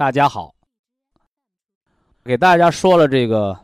大家好，给大家说了这个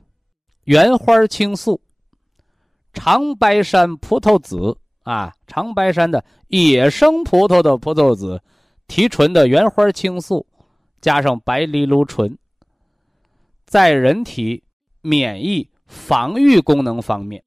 原花青素、长白山葡萄籽啊，长白山的野生葡萄的葡萄籽提纯的原花青素，加上白藜芦醇，在人体免疫防御功能方面，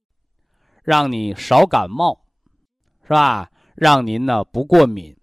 让你少感冒，是吧？让您呢不过敏，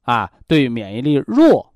啊，对免疫力弱。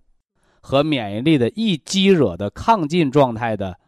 和免疫力的易激惹的抗进状态的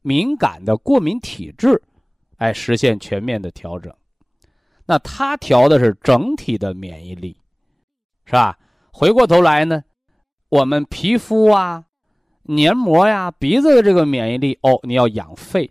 敏感的过敏体质，哎，实现全面的调整。那它调的是整体的免疫力，是吧？回过头来呢，我们皮肤啊、黏膜呀、鼻子的这个免疫力，哦，你要养肺，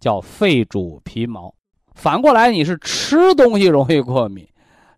叫肺主皮毛。反过来，你是吃东西容易过敏，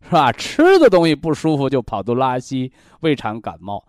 是吧？吃的东西不舒服就跑肚拉稀、胃肠感冒。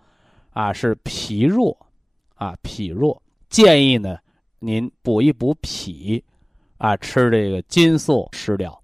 啊，是脾弱，啊脾弱，建议呢，您补一补脾，啊吃这个金粟食疗，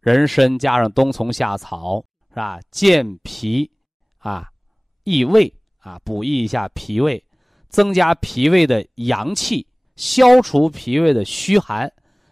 人参加上冬虫夏草，是吧？健脾，啊益胃，啊补益一下脾胃，增加脾胃的阳气，消除脾胃的虚寒，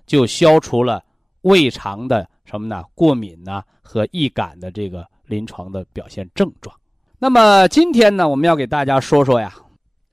就消除了胃肠的什么呢？过敏呢和易感的这个临床的表现症状。那么今天呢，我们要给大家说说呀，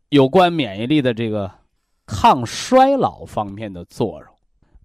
有关免疫力的这个抗衰老方面的作用。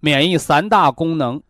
免疫三大功能，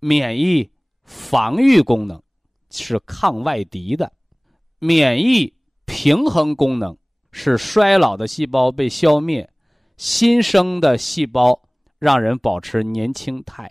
免疫防御功能是抗外敌的，免疫平衡功能是衰老的细胞被消灭，新生的细胞让人保持年轻态。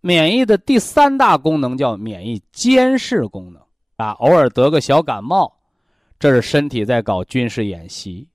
免疫的第三大功能叫免疫监视功能啊，偶尔得个小感冒。这是身体在搞军事演习，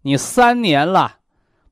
你三年了，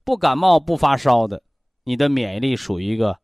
不感冒不发烧的，你的免疫力属于一个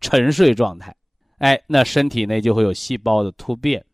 沉睡状态，哎，那身体内就会有细胞的突变，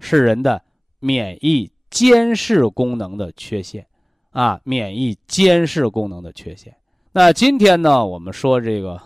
是人的免疫监视功能的缺陷，啊，免疫监视功能的缺陷。那今天呢，我们说这个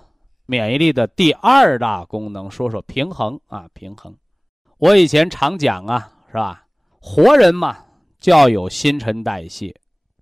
免疫力的第二大功能，说说平衡啊，平衡。我以前常讲啊，是吧？活人嘛。就要有新陈代谢，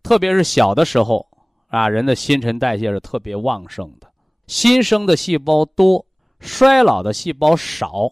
特别是小的时候啊，人的新陈代谢是特别旺盛的，新生的细胞多，衰老的细胞少，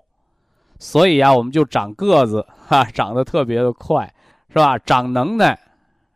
所以啊，我们就长个子哈，长得特别的快，是吧？长能耐，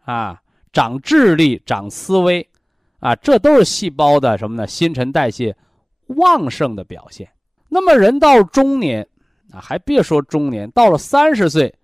啊，长智力，长思维，啊，这都是细胞的什么呢？新陈代谢旺盛的表现。那么人到中年啊，还别说中年，到了三十岁。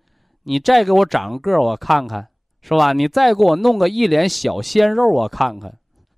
你再给我长个，我看看，是吧？你再给我弄个一脸小鲜肉，我看看，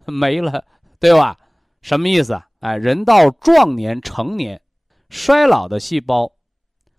没了，对吧？什么意思啊？哎，人到壮年、成年，衰老的细胞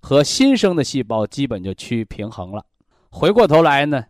和新生的细胞基本就趋于平衡了。回过头来呢，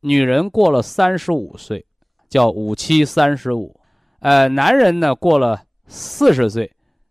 女人过了三十五岁，叫五七三十五，呃，男人呢过了四十岁，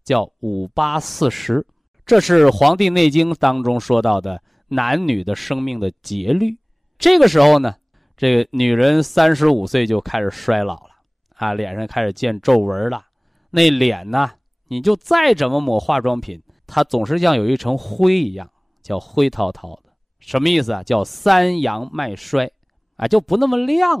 叫五八四十。这是《黄帝内经》当中说到的。男女的生命的节律，这个时候呢，这个女人三十五岁就开始衰老了，啊，脸上开始见皱纹了，那脸呢，你就再怎么抹化妆品，它总是像有一层灰一样，叫灰滔滔的。什么意思啊？叫三阳脉衰，啊，就不那么亮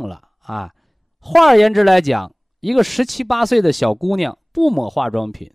了啊。换而言之来讲，一个十七八岁的小姑娘不抹化妆品，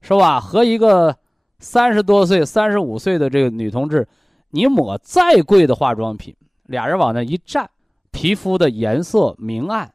是吧？和一个三十多岁、三十五岁的这个女同志。你抹再贵的化妆品，俩人往那一站，皮肤的颜色明暗，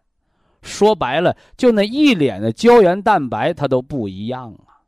说白了，就那一脸的胶原蛋白，它都不一样啊。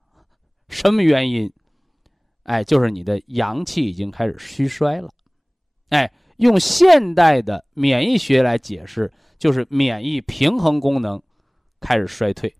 什么原因？哎，就是你的阳气已经开始虚衰了。哎，用现代的免疫学来解释，就是免疫平衡功能开始衰退，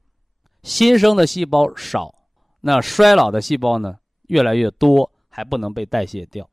新生的细胞少，那衰老的细胞呢越来越多，还不能被代谢掉。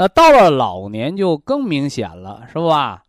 那到了老年就更明显了，是吧？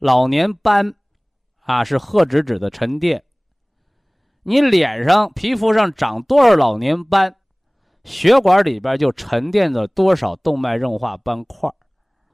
老年斑，啊，是褐脂质的沉淀。你脸上、皮肤上长多少老年斑，血管里边就沉淀着多少动脉硬化斑块。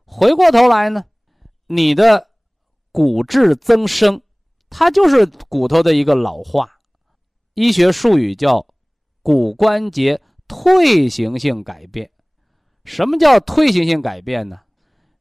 回过头来呢，你的骨质增生，它就是骨头的一个老化，医学术语叫骨关节退行性改变。什么叫退行性改变呢？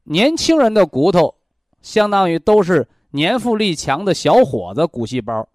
年轻人的骨头相当于都是年富力强的小伙子骨细胞，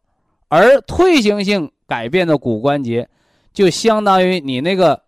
而退行性改变的骨关节就相当于你那个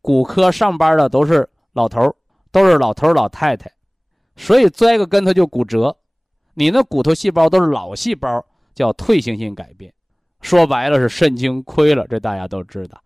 骨科上班的都是老头都是老头老太太，所以摔个跟头就骨折。你那骨头细胞都是老细胞，叫退行性改变。说白了是肾精亏了，这大家都知道。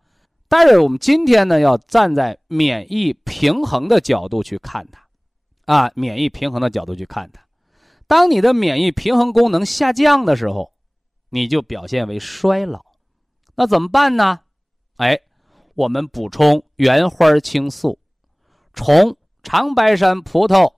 但是我们今天呢，要站在免疫平衡的角度去看它，啊，免疫平衡的角度去看它。当你的免疫平衡功能下降的时候，你就表现为衰老。那怎么办呢？哎，我们补充原花青素，从长白山葡萄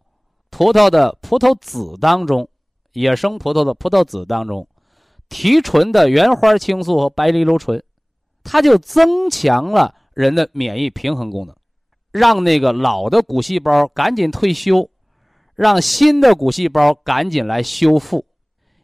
葡萄的葡萄籽当中，野生葡萄的葡萄籽当中，提纯的原花青素和白藜芦醇。它就增强了人的免疫平衡功能，让那个老的骨细胞赶紧退休，让新的骨细胞赶紧来修复。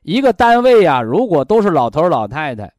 一个单位呀，如果都是老头老太太，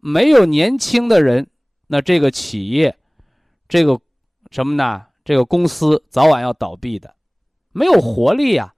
没有年轻的人，那这个企业，这个什么呢？这个公司早晚要倒闭的，没有活力呀，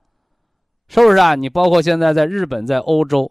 是不是啊？你包括现在在日本、在欧洲，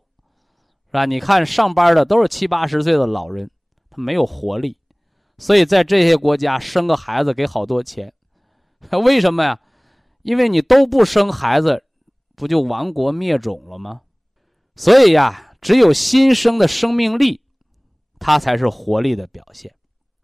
是吧？你看上班的都是七八十岁的老人。没有活力，所以在这些国家生个孩子给好多钱，为什么呀？因为你都不生孩子，不就亡国灭种了吗？所以呀，只有新生的生命力，它才是活力的表现。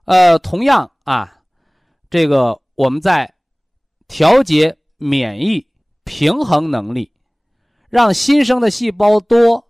呃，同样啊，这个我们在调节免疫平衡能力，让新生的细胞多，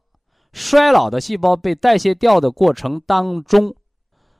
衰老的细胞被代谢掉的过程当中。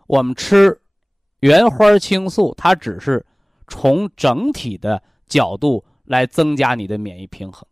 我们吃原花青素，它只是从整体的角度来增加你的免疫平衡。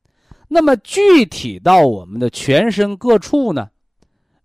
那么具体到我们的全身各处呢？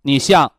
你像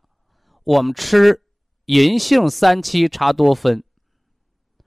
我们吃银杏三七茶多酚，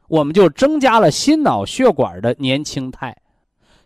我们就增加了心脑血管的年轻态。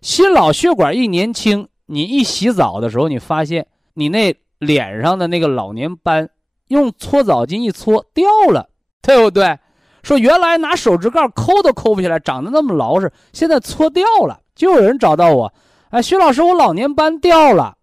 心脑血管一年轻，你一洗澡的时候，你发现你那脸上的那个老年斑。用搓澡巾一搓掉了，对不对？说原来拿手指盖抠都抠不起来，长得那么牢实，现在搓掉了。就有人找到我，哎，徐老师，我老年斑掉了。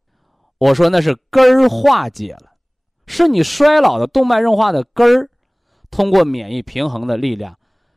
我说那是根儿化解了，是你衰老的动脉硬化的根儿。通过免疫平衡的力量，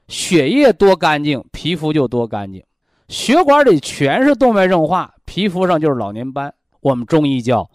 血液多干净，皮肤就多干净。血管里全是动脉硬化，皮肤上就是老年斑。我们中医叫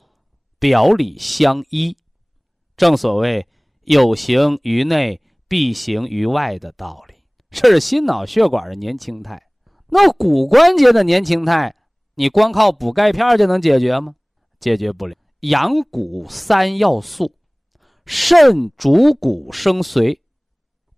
表里相依。正所谓有形于内，必形于外的道理，这是心脑血管的年轻态。那骨关节的年轻态，你光靠补钙片就能解决吗？解决不了。养骨三要素：肾主骨生髓，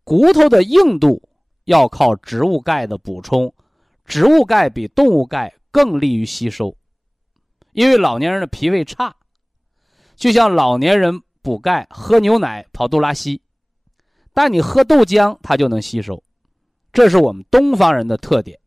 骨头的硬度要靠植物钙的补充，植物钙比动物钙更利于吸收。因为老年人的脾胃差，就像老年人。补钙，喝牛奶跑肚拉稀，但你喝豆浆，它就能吸收，这是我们东方人的特点。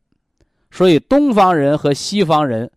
所以东方人和西方人，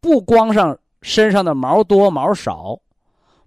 不光上身上的毛多毛少，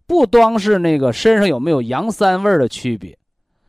不光是那个身上有没有羊膻味的区别，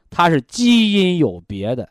它是基因有别的，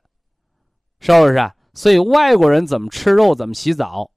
是不是啊？所以外国人怎么吃肉，怎么洗澡，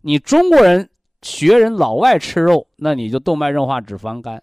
你中国人学人老外吃肉，那你就动脉硬化、脂肪肝。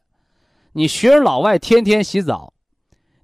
你学老外天天洗澡，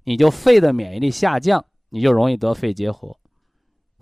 你就肺的免疫力下降，你就容易得肺结核。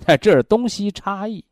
哎，这是东西差异。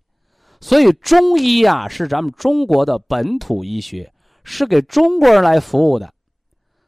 所以中医呀是咱们中国的本土医学，是给中国人来服务的。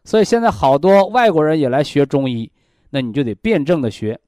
所以现在好多外国人也来学中医，那你就得辩证的学，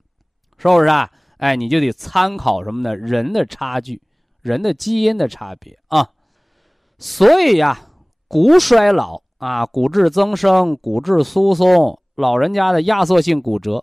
是不是啊？哎，你就得参考什么呢？人的差距，人的基因的差别啊。所以呀，骨衰老啊，骨质增生、骨质疏松，老人家的压缩性骨折，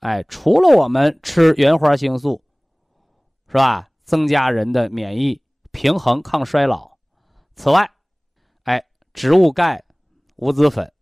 哎，除了我们吃原花青素，是吧？增加人的免疫平衡、抗衰老。此外，哎，植物钙、无籽粉，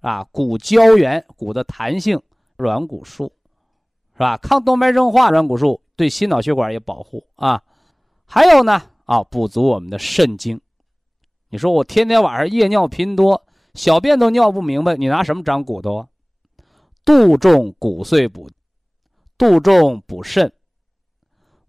啊，骨胶原、骨的弹性、软骨素，是吧？抗动脉硬化软骨素对心脑血管也保护啊。还有呢，啊，补足我们的肾精。你说我天天晚上夜尿频多，小便都尿不明白，你拿什么长骨头啊？杜仲骨碎补，杜仲补肾。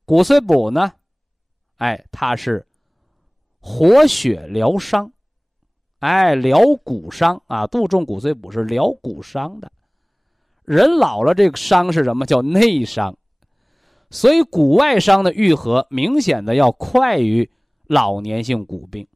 骨髓补呢，哎，它是活血疗伤，哎，疗骨伤啊。杜仲骨髓补是疗骨伤的。人老了，这个伤是什么？叫内伤。所以骨外伤的愈合明显的要快于老年性骨病。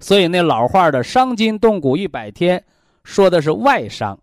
所以那老话的“伤筋动骨一百天”，说的是外伤。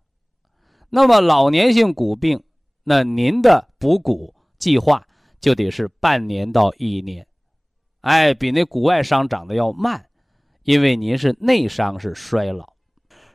那么老年性骨病，那您的补骨计划。就得是半年到一年，哎，比那骨外伤长得要慢，因为您是内伤是衰老，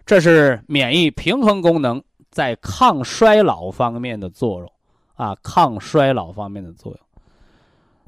这是免疫平衡功能在抗衰老方面的作用啊，抗衰老方面的作用。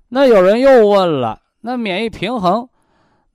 那有人又问了，那免疫平衡，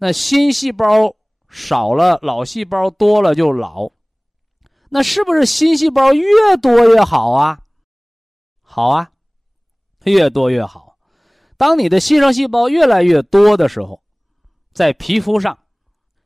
那新细胞少了，老细胞多了就老，那是不是新细胞越多越好啊？好啊。越多越好。当你的新生细胞越来越多的时候，在皮肤上，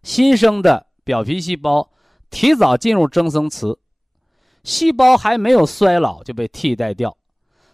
新生的表皮细胞提早进入增生期，细胞还没有衰老就被替代掉，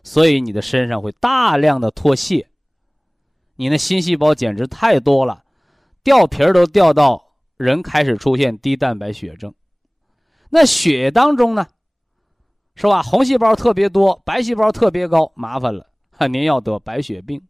所以你的身上会大量的脱屑。你那新细胞简直太多了，掉皮儿都掉到人开始出现低蛋白血症。那血液当中呢，是吧？红细胞特别多，白细胞特别高，麻烦了。那 您要得白血病，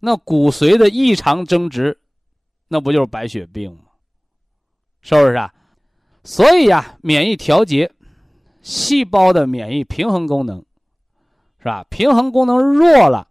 那骨髓的异常增殖，那不就是白血病吗？是不是啊？所以呀，免疫调节，细胞的免疫平衡功能，是吧？平衡功能弱了，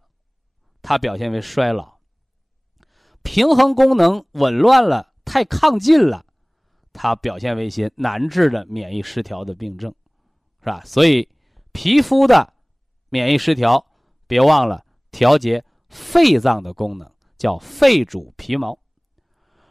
它表现为衰老；平衡功能紊乱了，太亢进了，它表现为一些难治的免疫失调的病症，是吧？所以，皮肤的免疫失调。别忘了调节肺脏的功能，叫肺主皮毛。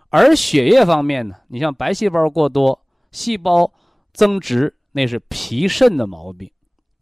而血液方面呢，你像白细胞过多、细胞增殖，那是脾肾的毛病。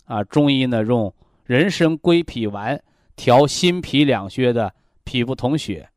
啊，中医呢用人参归脾丸调心脾两虚的脾不统血，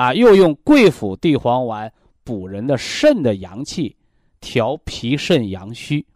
啊，又用桂附地黄丸补人的肾的阳气，调脾肾阳虚。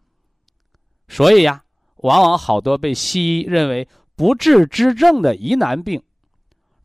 所以呀，往往好多被西医认为。不治之症的疑难病，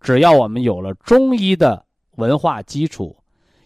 只要我们有了中医的文化基础，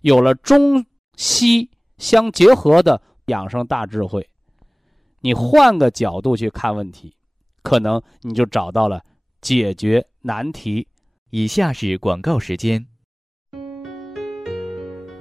有了中西相结合的养生大智慧，你换个角度去看问题，可能你就找到了解决难题。以下是广告时间。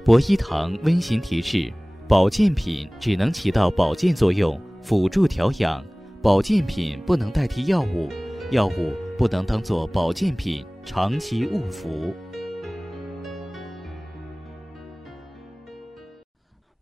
博一堂温馨提示：保健品只能起到保健作用，辅助调养，保健品不能代替药物。药物不能当做保健品长期误服。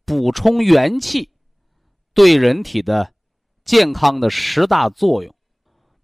补充元气，对人体的健康的十大作用。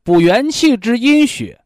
补元气之阴血，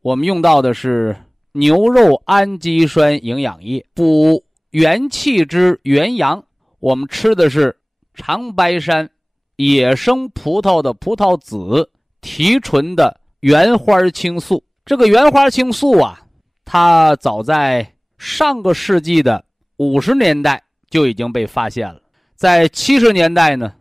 我们用到的是牛肉氨基酸营养液。补元气之元阳，我们吃的是长白山野生葡萄的葡萄籽。提纯的原花青素，这个原花青素啊，它早在上个世纪的五十年代就已经被发现了，在七十年代呢，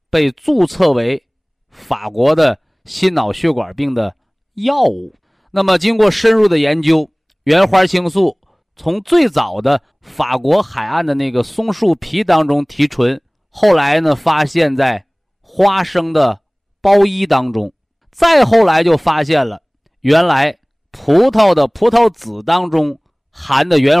被注册为法国的心脑血管病的药物。那么，经过深入的研究，原花青素从最早的法国海岸的那个松树皮当中提纯，后来呢，发现在花生的包衣当中。再后来就发现了，原来葡萄的葡萄籽当中含的原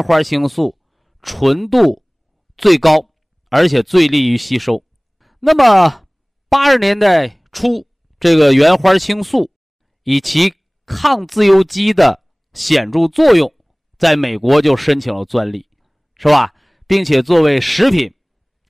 花青素纯度最高，而且最利于吸收。那么八十年代初，这个原花青素以其抗自由基的显著作用，在美国就申请了专利，是吧？并且作为食品，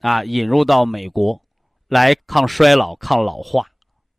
啊，引入到美国来抗衰老、抗老化。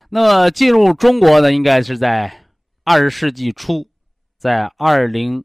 那么进入中国呢，应该是在二十世纪初，在二零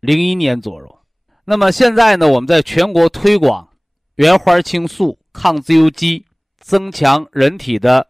零一年左右。那么现在呢，我们在全国推广原花青素、抗自由基，增强人体的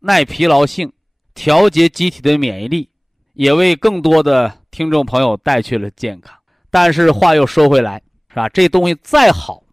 耐疲劳性，调节机体的免疫力，也为更多的听众朋友带去了健康。但是话又说回来。是吧？这东西再好，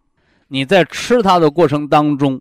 你在吃它的过程当中，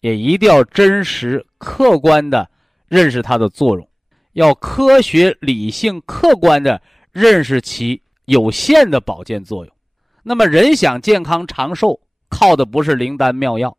也一定要真实、客观的认识它的作用，要科学、理性、客观的认识其有限的保健作用。那么，人想健康长寿，靠的不是灵丹妙药，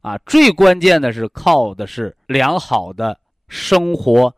啊，最关键的是靠的是良好的生活、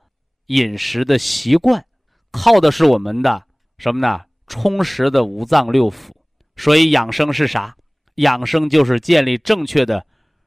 饮食的习惯，靠的是我们的什么呢？充实的五脏六腑。所以养生是啥？养生就是建立正确的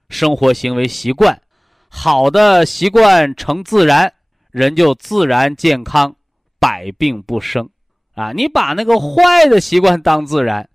生活行为习惯，好的习惯成自然，人就自然健康，百病不生。啊，你把那个坏的习惯当自然，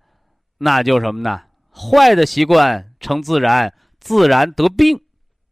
那就什么呢？坏的习惯成自然，自然得病。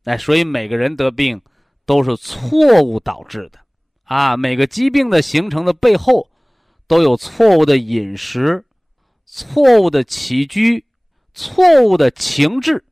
哎，所以每个人得病都是错误导致的。啊，每个疾病的形成的背后，都有错误的饮食。错误的起居，错误的情志，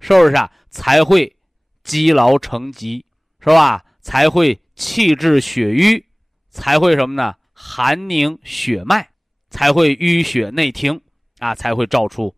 是不是啊？才会积劳成疾，是吧？才会气滞血瘀，才会什么呢？寒凝血脉，才会淤血内停啊，才会造出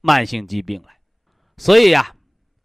慢性疾病来。所以呀，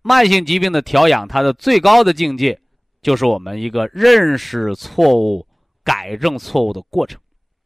慢性疾病的调养，它的最高的境界，就是我们一个认识错误、改正错误的过程。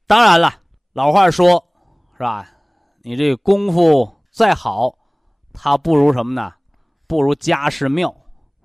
当然了，老话说。是吧？你这功夫再好，它不如什么呢？不如家世妙，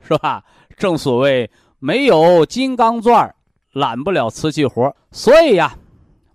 是吧？正所谓没有金刚钻揽不了瓷器活所以呀，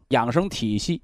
养生体系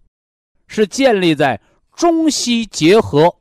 是建立在中西结合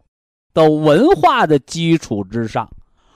的文化的基础之上，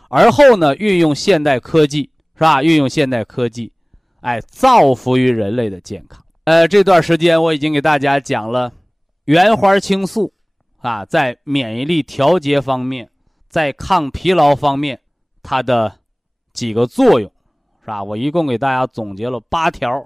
而后呢，运用现代科技，是吧？运用现代科技，哎，造福于人类的健康。呃，这段时间我已经给大家讲了。原花青素，啊，在免疫力调节方面，在抗疲劳方面，它的几个作用，是吧？我一共给大家总结了八条，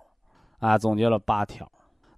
啊，总结了八条。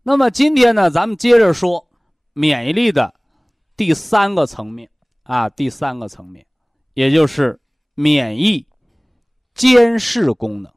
那么今天呢，咱们接着说免疫力的第三个层面，啊，第三个层面，也就是免疫监视功能。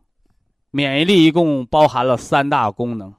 免疫力一共包含了三大功能，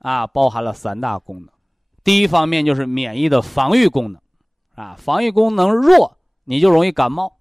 啊，包含了三大功能。第一方面就是免疫的防御功能，啊，防御功能弱，你就容易感冒；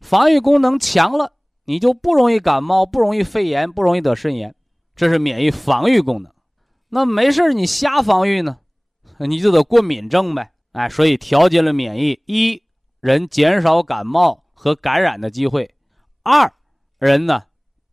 防御功能强了，你就不容易感冒，不容易肺炎，不容易得肾炎。这是免疫防御功能。那没事你瞎防御呢，你就得过敏症呗。哎，所以调节了免疫，一人减少感冒和感染的机会；二人呢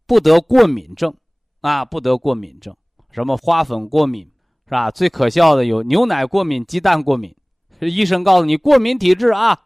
不得过敏症，啊，不得过敏症，什么花粉过敏。是吧？最可笑的有牛奶过敏、鸡蛋过敏，医生告诉你过敏体质啊，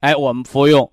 哎，我们服用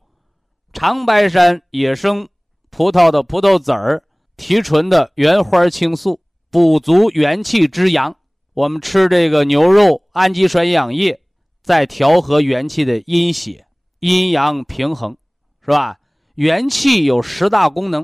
长白山野生葡萄的葡萄籽儿提纯的原花青素，补足元气之阳。我们吃这个牛肉氨基酸营养液，再调和元气的阴血，阴阳平衡，是吧？元气有十大功能，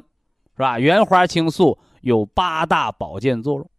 是吧？原花青素有八大保健作用。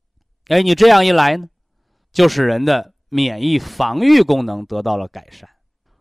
哎，你这样一来呢？就使人的免疫防御功能得到了改善。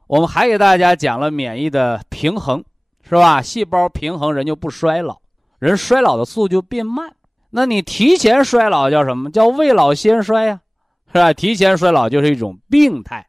我们还给大家讲了免疫的平衡，是吧？细胞平衡，人就不衰老，人衰老的速度就变慢。那你提前衰老叫什么？叫未老先衰呀，是吧？提前衰老就是一种病态。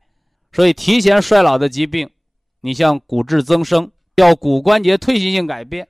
所以提前衰老的疾病，你像骨质增生，叫骨关节退行性改变；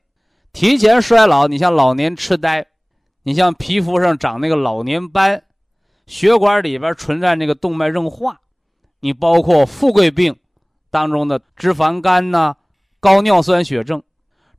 提前衰老，你像老年痴呆，你像皮肤上长那个老年斑。血管里边存在那个动脉硬化，你包括富贵病当中的脂肪肝呐、高尿酸血症，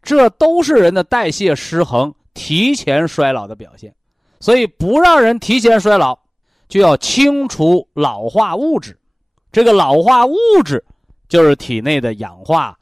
这都是人的代谢失衡、提前衰老的表现。所以不让人提前衰老，就要清除老化物质。这个老化物质就是体内的氧化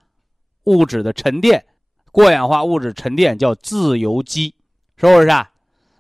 物质的沉淀，过氧化物质沉淀叫自由基，是不是啊？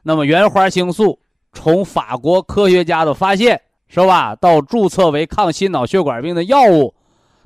那么原花青素从法国科学家的发现，是吧？到注册为抗心脑血管病的药物，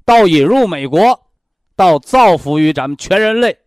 到引入美国，到造福于咱们全人类，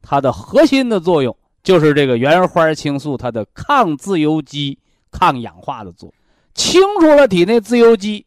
它的核心的作用就是这个原花青素它的抗自由基、抗氧化的作用，清除了体内自由基。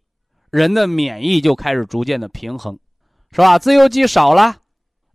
人的免疫就开始逐渐的平衡，是吧？自由基少了，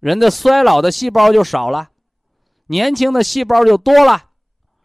人的衰老的细胞就少了，年轻的细胞就多了，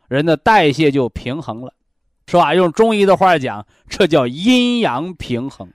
人的代谢就平衡了，是吧？用中医的话讲，这叫阴阳平衡，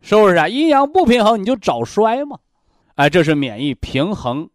是不是啊？阴阳不平衡，你就早衰嘛。哎，这是免疫平衡，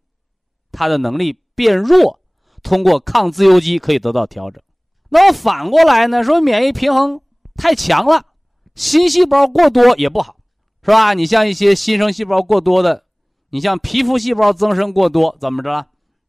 它的能力变弱，通过抗自由基可以得到调整。那么反过来呢？说免疫平衡太强了。新细胞过多也不好，是吧？你像一些新生细胞过多的，你像皮肤细胞增生过多，怎么着？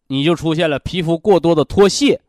你就出现了皮肤过多的脱屑，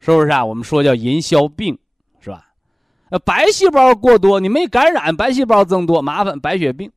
是不是啊？我们说叫银屑病，是吧？呃，白细胞过多，你没感染，白细胞增多，麻烦白血病，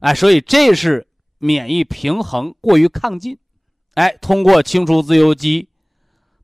哎，所以这是免疫平衡过于亢进，哎，通过清除自由基，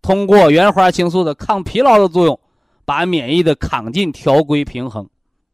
通过原花青素的抗疲劳的作用，把免疫的亢进调归平衡。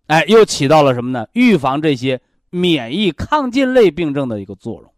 哎，又起到了什么呢？预防这些免疫抗进类病症的一个作用。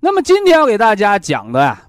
那么今天要给大家讲的呀，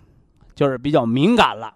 就是比较敏感了，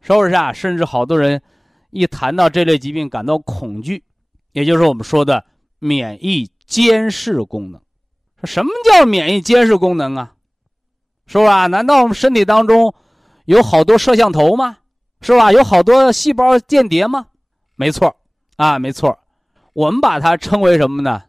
是不是啊？甚至好多人一谈到这类疾病感到恐惧，也就是我们说的免疫监视功能。什么叫免疫监视功能啊？是吧？难道我们身体当中有好多摄像头吗？是吧？有好多细胞间谍吗？没错，啊，没错。我们把它称为什么呢？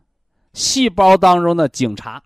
细胞当中的警察，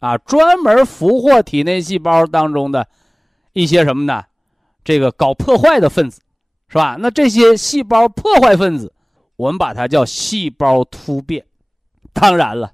啊，专门俘获体内细胞当中的一些什么呢？这个搞破坏的分子，是吧？那这些细胞破坏分子，我们把它叫细胞突变。当然了，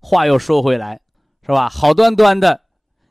话又说回来，是吧？好端端的，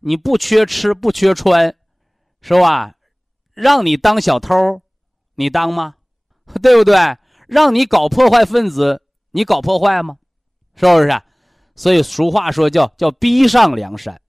你不缺吃不缺穿，是吧？让你当小偷，你当吗？对不对？让你搞破坏分子。你搞破坏吗？是不是？所以俗话说叫叫逼上梁山。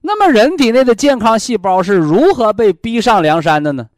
那么人体内的健康细胞是如何被逼上梁山的呢？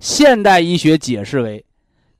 现代医学解释为，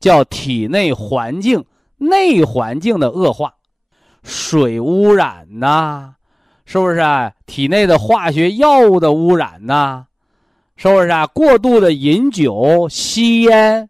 叫体内环境内环境的恶化，水污染呐，是不是啊？体内的化学药物的污染呐，是不是啊？过度的饮酒、吸烟，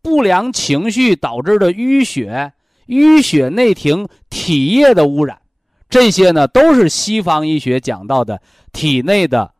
不良情绪导致的淤血。淤血内停、体液的污染，这些呢都是西方医学讲到的体内的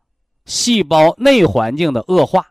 细胞内环境的恶化。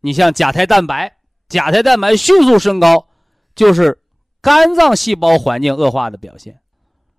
你像甲胎蛋白，甲胎蛋白迅速升高，就是肝脏细胞环境恶化的表现，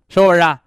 是不是啊？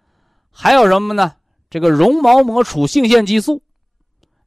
还有什么呢？这个绒毛膜储性腺激素，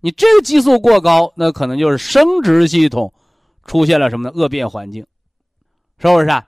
你这个激素过高，那可能就是生殖系统出现了什么呢？恶变环境，是不是啊？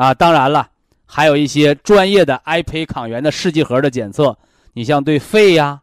啊，当然了，还有一些专业的癌胚抗原的试剂盒的检测，你像对肺呀，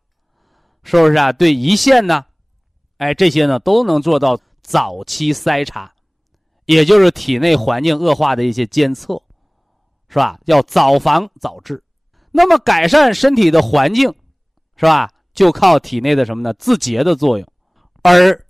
是不是啊？对胰腺呢？哎，这些呢都能做到早期筛查，也就是体内环境恶化的一些监测，是吧？要早防早治。那么改善身体的环境，是吧？就靠体内的什么呢？自洁的作用。而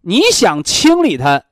你想清理它，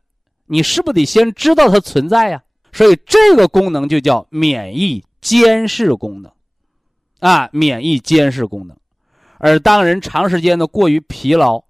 你是不是得先知道它存在呀？所以这个功能就叫免疫监视功能，啊，免疫监视功能。而当人长时间的过于疲劳，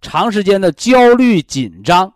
长时间的焦虑紧张，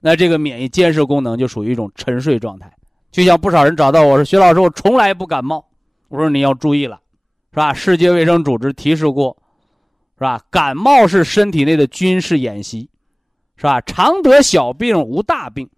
那这个免疫监视功能就属于一种沉睡状态。就像不少人找到我说：“徐老师，我从来不感冒。”我说：“你要注意了，是吧？世界卫生组织提示过，是吧？感冒是身体内的军事演习，是吧？常得小病无大病。”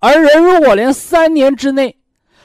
而人如果连三年之内，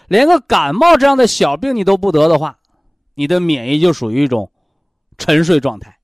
连个感冒这样的小病你都不得的话，你的免疫就属于一种沉睡状态，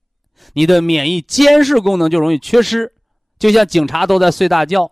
你的免疫监视功能就容易缺失。就像警察都在睡大觉，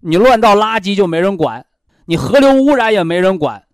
你乱倒垃圾就没人管，你河流污染也没人管，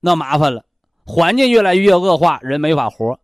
那麻烦了。环境越来越恶化，人没法活。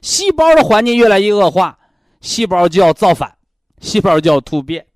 细胞的环境越来越恶化，细胞就要造反，细胞就要突变。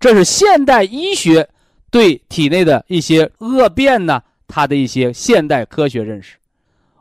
这是现代医学。对体内的一些恶变呢，它的一些现代科学认识。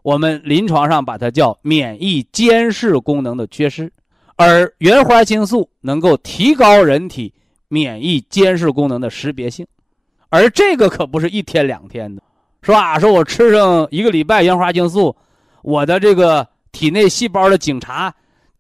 我们临床上把它叫免疫监视功能的缺失，而原花青素能够提高人体免疫监视功能的识别性，而这个可不是一天两天的，是吧？说我吃上一个礼拜原花青素，我的这个体内细胞的警察、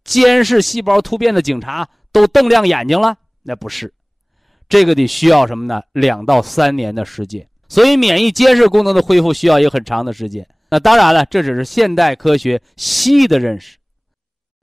监视细胞突变的警察都瞪亮眼睛了？那不是，这个得需要什么呢？两到三年的时间，所以免疫监视功能的恢复需要一个很长的时间。那当然了，这只是现代科学西医的认识。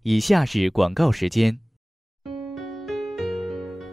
以下是广告时间。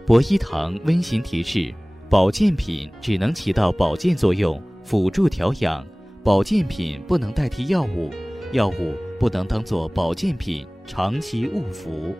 博一堂温馨提示：保健品只能起到保健作用，辅助调养；保健品不能代替药物，药物不能当做保健品长期误服。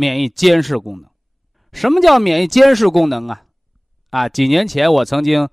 免疫监视功能，什么叫免疫监视功能啊？啊，几年前我曾经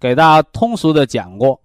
给大家通俗的讲过，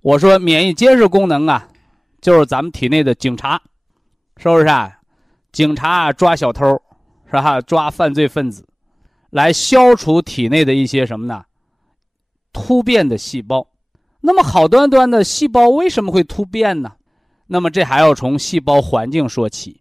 我说免疫监视功能啊，就是咱们体内的警察，是不是啊？警察抓小偷，是吧？抓犯罪分子，来消除体内的一些什么呢？突变的细胞。那么好端端的细胞为什么会突变呢？那么这还要从细胞环境说起。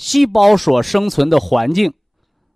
细胞所生存的环境，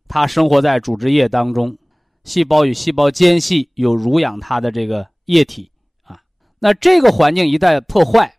它生活在组织液当中。细胞与细胞间隙有濡养它的这个液体啊，那这个环境一旦破坏，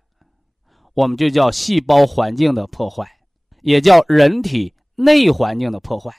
我们就叫细胞环境的破坏，也叫人体内环境的破坏。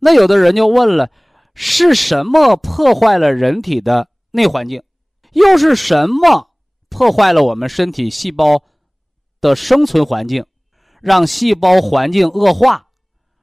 那有的人就问了：是什么破坏了人体的内环境？又是什么破坏了我们身体细胞的生存环境，让细胞环境恶化，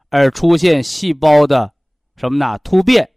而出现细胞的什么呢？突变？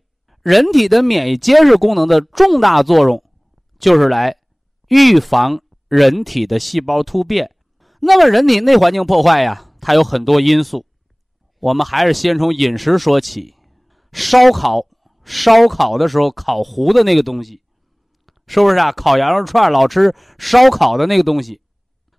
人体的免疫监视功能的重大作用，就是来预防人体的细胞突变。那么，人体内环境破坏呀，它有很多因素。我们还是先从饮食说起。烧烤，烧烤的时候烤糊的那个东西，是不是啊？烤羊肉串老吃烧烤的那个东西。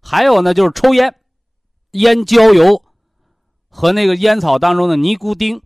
还有呢，就是抽烟，烟焦油和那个烟草当中的尼古丁。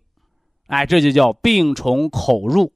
哎，这就叫病从口入，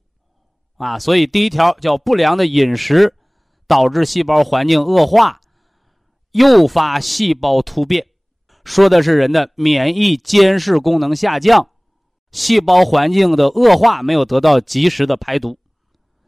啊，所以第一条叫不良的饮食，导致细胞环境恶化，诱发细胞突变，说的是人的免疫监视功能下降，细胞环境的恶化没有得到及时的排毒。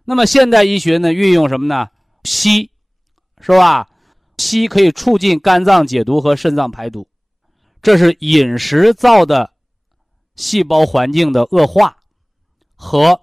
那么现代医学呢，运用什么呢？硒，是吧？硒可以促进肝脏解毒和肾脏排毒，这是饮食造的。细胞环境的恶化和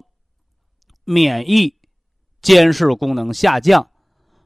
免疫监视功能下降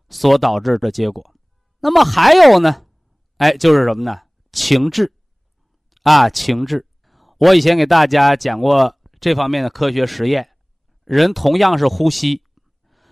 所导致的结果。那么还有呢？哎，就是什么呢？情志啊，情志。我以前给大家讲过这方面的科学实验。人同样是呼吸，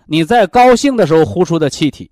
你在高兴的时候呼出的气体，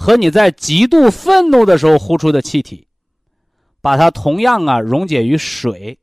和你在极度愤怒的时候呼出的气体，把它同样啊溶解于水。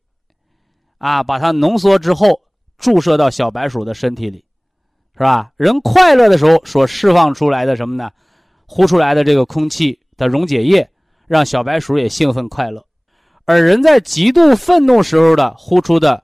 啊，把它浓缩之后注射到小白鼠的身体里，是吧？人快乐的时候所释放出来的什么呢？呼出来的这个空气的溶解液，让小白鼠也兴奋快乐。而人在极度愤怒时候的呼出的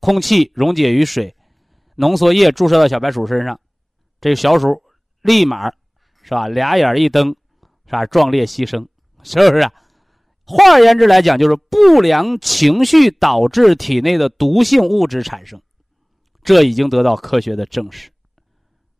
空气溶解于水，浓缩液注射到小白鼠身上，这小鼠立马是吧？俩眼一瞪，是吧？壮烈牺牲，是不是？啊换而言之来讲，就是不良情绪导致体内的毒性物质产生，这已经得到科学的证实，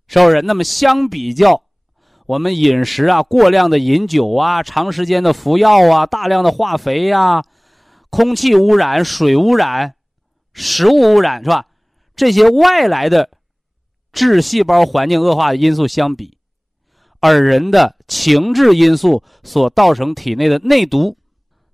是不是？那么相比较，我们饮食啊，过量的饮酒啊，长时间的服药啊，大量的化肥呀，空气污染、水污染、食物污染，是吧？这些外来的致细胞环境恶化的因素相比，而人的情志因素所造成体内的内毒。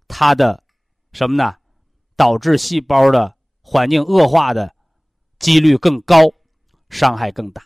它的什么呢？导致细胞的环境恶化的几率更高，伤害更大，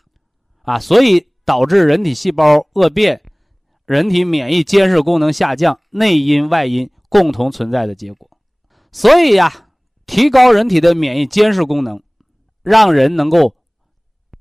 啊，所以导致人体细胞恶变，人体免疫监视功能下降，内因外因共同存在的结果。所以呀，提高人体的免疫监视功能，让人能够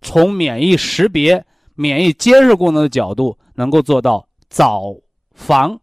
从免疫识别、免疫监视功能的角度，能够做到早防，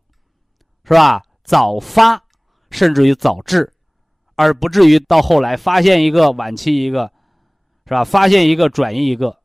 是吧？早发，甚至于早治，而不至于到后来发现一个晚期一个，是吧？发现一个转移一个，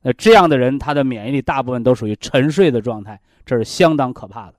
那这样的人他的免疫力大部分都属于沉睡的状态，这是相当可怕的。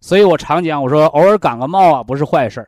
所以我常讲，我说偶尔感个冒啊不是坏事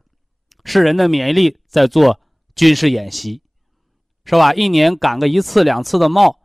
是人的免疫力在做军事演习，是吧？一年感个一次两次的冒，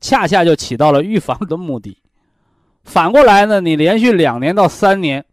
恰恰就起到了预防的目的。反过来呢，你连续两年到三年，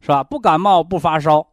是吧？不感冒不发烧，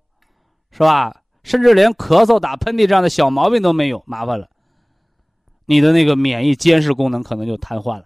是吧？甚至连咳嗽、打喷嚏这样的小毛病都没有，麻烦了。你的那个免疫监视功能可能就瘫痪了，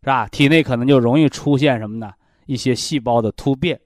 是吧？体内可能就容易出现什么呢？一些细胞的突变，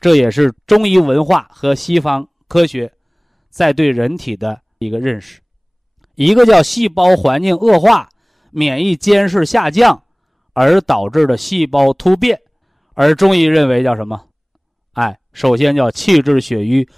这也是中医文化和西方科学在对人体的一个认识。一个叫细胞环境恶化、免疫监视下降而导致的细胞突变，而中医认为叫什么？哎，首先叫气滞血瘀，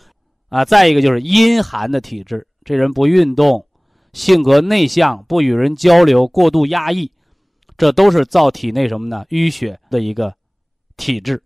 啊，再一个就是阴寒的体质，这人不运动，性格内向，不与人交流，过度压抑，这都是造体内什么呢？淤血的一个。体质，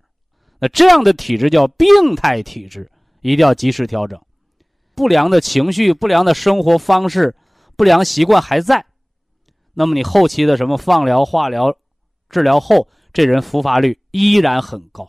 那这样的体质叫病态体质，一定要及时调整。不良的情绪、不良的生活方式、不良习惯还在，那么你后期的什么放疗、化疗治疗后，这人复发率依然很高，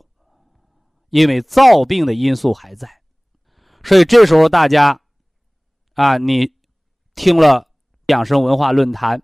因为造病的因素还在。所以这时候大家，啊，你听了养生文化论坛，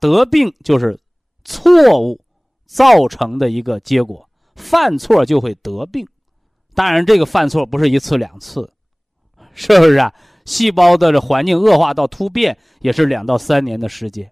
得病就是错误。造成的一个结果，犯错就会得病。当然，这个犯错不是一次两次，是不是啊？细胞的环境恶化到突变也是两到三年的时间。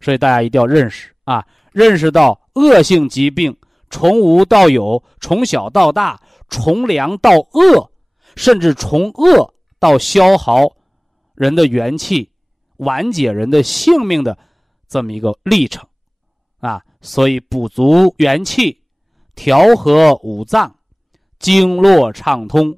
所以大家一定要认识啊，认识到恶性疾病从无到有，从小到大，从良到恶，甚至从恶到消耗人的元气、完结人的性命的这么一个历程。啊，所以补足元气，调和五脏，经络畅通，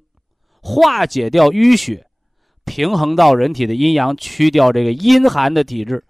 化解掉淤血，平衡到人体的阴阳，去掉这个阴寒的体质，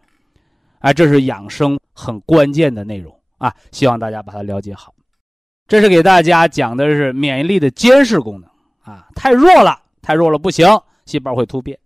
哎，这是养生很关键的内容啊！希望大家把它了解好。这是给大家讲的是免疫力的监视功能啊，太弱了，太弱了不行，细胞会突变。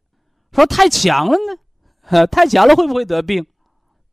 说太强了呢，太强了会不会得病？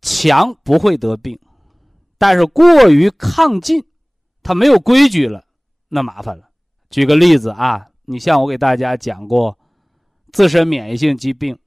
强不会得病。但是过于亢进，它没有规矩了，那麻烦了。举个例子啊，你像我给大家讲过，自身免疫性疾病，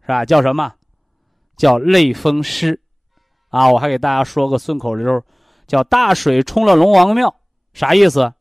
是吧？叫什么？叫类风湿，啊，我还给大家说个顺口溜，叫大水冲了龙王庙，啥意思？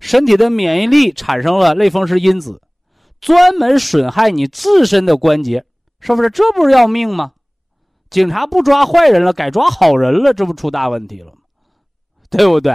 身体的免疫力产生了类风湿因子，专门损害你自身的关节，是不是？这不是要命吗？警察不抓坏人了，改抓好人了，这不出大问题了吗？对不对？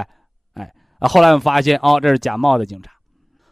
哎，后来我们发现，哦，这是假冒的警察。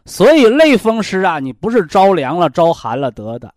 所以类风湿啊，你不是着凉了、着寒了得的。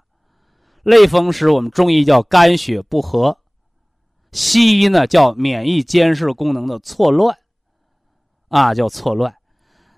类风湿，我们中医叫肝血不和，西医呢叫免疫监视功能的错乱，啊，叫错乱。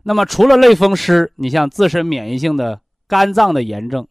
那么除了类风湿，你像自身免疫性的肝脏的炎症、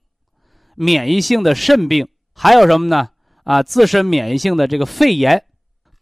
免疫性的肾病，还有什么呢？啊，自身免疫性的这个肺炎，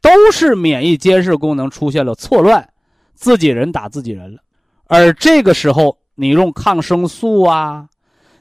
都是免疫监视功能出现了错乱，自己人打自己人了。而这个时候，你用抗生素啊，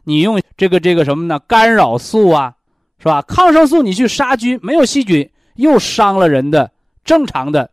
你用这个这个什么呢？干扰素啊，是吧？抗生素你去杀菌，没有细菌，又伤了人的正常的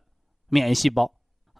免疫细胞，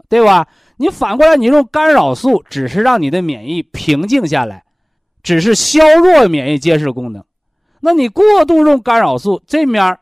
对吧？你反过来，你用干扰素，只是让你的免疫平静下来，只是削弱免疫监视功能。那你过度用干扰素，这面儿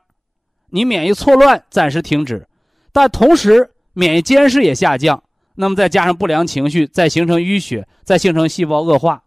你免疫错乱暂时停止，但同时免疫监视也下降。那么再加上不良情绪，再形成淤血，再形成细胞恶化，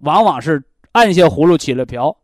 往往是按下葫芦起了瓢。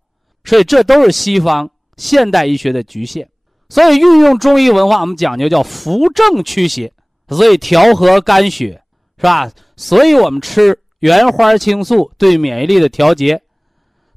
所以这都是西方现代医学的局限。所以运用中医文化，我们讲究叫扶正驱邪，所以调和肝血，是吧？所以我们吃原花青素对免疫力的调节。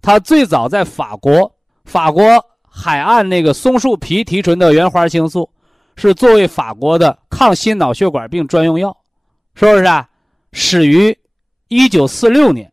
它最早在法国，法国海岸那个松树皮提纯的原花青素，是作为法国的抗心脑血管病专用药，是不是啊？始于一九四六年，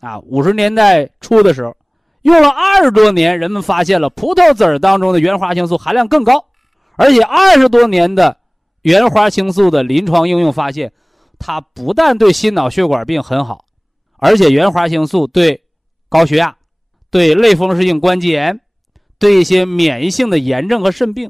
啊，五十年代初的时候，用了二十多年，人们发现了葡萄籽儿当中的原花青素含量更高，而且二十多年的原花青素的临床应用发现，它不但对心脑血管病很好，而且原花青素对高血压。对类风湿性关节炎、对一些免疫性的炎症和肾病，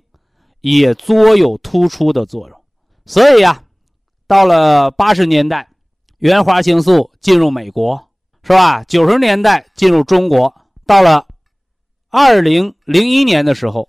也作有突出的作用。所以呀，到了八十年代，原花青素进入美国，是吧？九十年代进入中国，到了二零零一年的时候，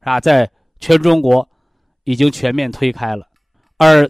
啊，在全中国已经全面推开了。而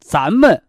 咱们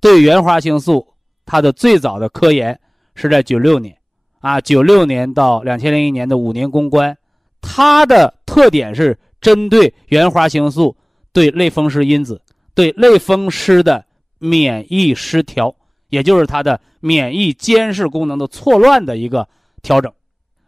对原花青素它的最早的科研是在九六年，啊，九六年到两千零一年的五年攻关，它的特点是针对原花青素对类风湿因子、对类风湿的免疫失调，也就是它的免疫监视功能的错乱的一个调整，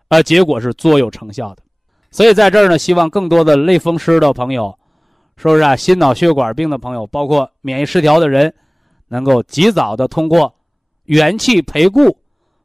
而结果是卓有成效的。所以在这儿呢，希望更多的类风湿的朋友。是不是啊？心脑血管病的朋友，包括免疫失调的人，能够及早的通过元气培固，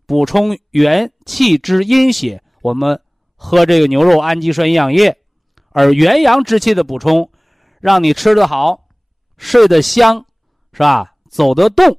补充元气之阴血。我们喝这个牛肉氨基酸营养液，而元阳之气的补充，让你吃得好，睡得香，是吧？走得动，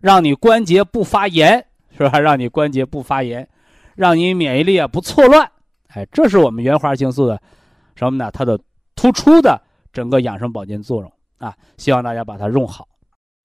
让你关节不发炎，是吧？让你关节不发炎，让你免疫力啊不错乱。哎，这是我们原花青素的什么呢？它的突出的。整个养生保健作用啊，希望大家把它用好。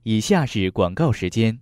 以下是广告时间。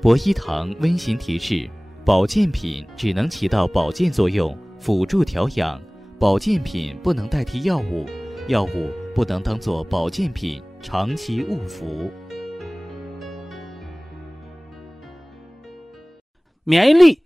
博一堂温馨提示：保健品只能起到保健作用，辅助调养；保健品不能代替药物，药物不能当做保健品长期误服。免疫力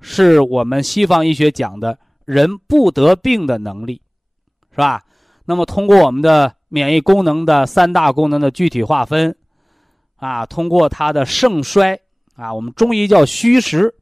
是我们西方医学讲的人不得病的能力。是吧？那么通过我们的免疫功能的三大功能的具体划分，啊，通过它的盛衰，啊，我们中医叫虚实，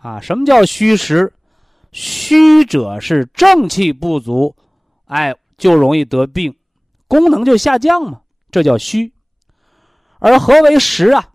啊，什么叫虚实？虚者是正气不足，哎，就容易得病，功能就下降嘛，这叫虚。而何为实啊？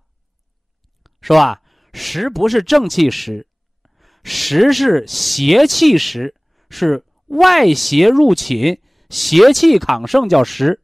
是吧？实不是正气实，实是邪气实，是。外邪入侵，邪气亢盛叫实，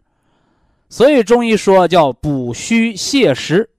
所以中医说叫补虚泻实，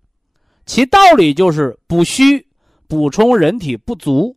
其道理就是补虚，补充人体不足；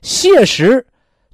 泻实，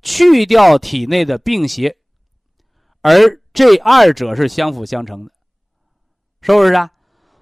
去掉体内的病邪，而这二者是相辅相成的，是不是啊？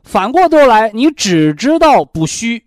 反过头来，你只知道补虚，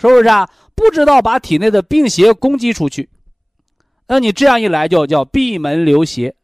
是不是啊？不知道把体内的病邪攻击出去。那你这样一来就叫闭门留邪，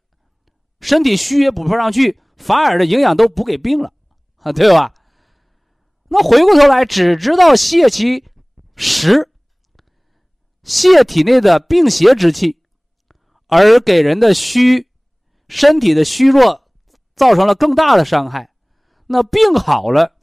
身体虚也补不上去，反而的营养都补给病了，啊，对吧？那回过头来只知道泄其实，泄体内的病邪之气，而给人的虚，身体的虚弱造成了更大的伤害，那病好了，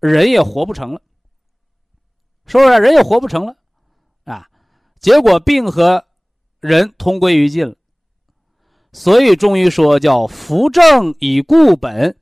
人也活不成了，是不是？人也活不成了，啊，结果病和。人同归于尽了，所以中医说叫扶正以固本，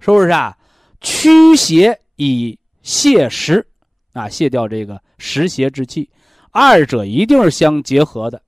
是不是啊？驱邪以泻实，啊，泻掉这个实邪之气，二者一定是相结合的。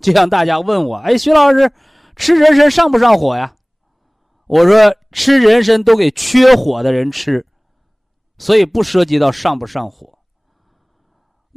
就像大家问我，哎，徐老师，吃人参上不上火呀？我说吃人参都给缺火的人吃，所以不涉及到上不上火。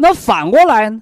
那反过来呢？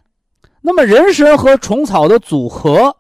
那么人参和虫草的组合，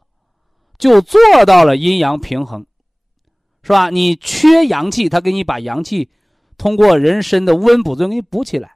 就做到了阴阳平衡，是吧？你缺阳气，它给你把阳气通过人参的温补作用给你补起来。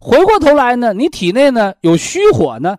回过头来呢，你体内呢有虚火呢，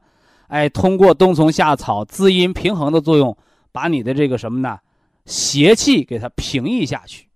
哎，通过冬虫夏草滋阴平衡的作用，把你的这个什么呢邪气给它平抑下去。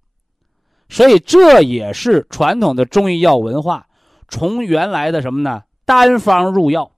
所以这也是传统的中医药文化，从原来的什么呢单方入药。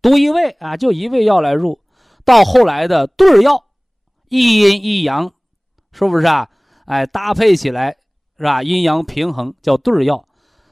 独一味啊，就一味药来入，到后来的对药，一阴一阳，是不是啊？哎，搭配起来是吧？阴阳平衡叫对药，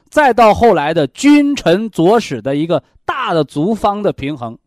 再到后来的君臣佐使的一个大的足方的平衡，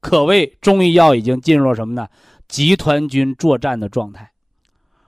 可谓中医药已经进入了什么呢？集团军作战的状态，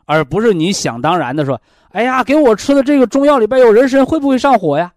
而不是你想当然的说，哎呀，给我吃的这个中药里边有人参，会不会上火呀？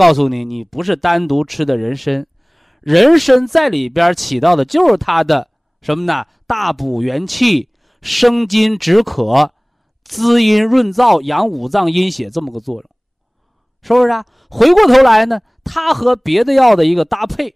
告诉你，你不是单独吃的人参。人参在里边起到的就是它的什么呢？大补元气、生津止渴、滋阴润燥、养五脏阴血这么个作用，是不是啊？回过头来呢，它和别的药的一个搭配，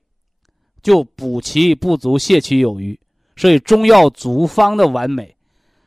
就补其不足，泻其有余。所以中药组方的完美，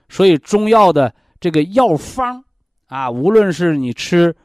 所以中药的这个药方啊，无论是你吃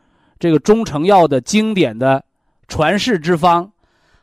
这个中成药的经典的传世之方，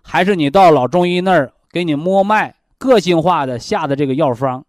还是你到老中医那儿给你摸脉个性化的下的这个药方，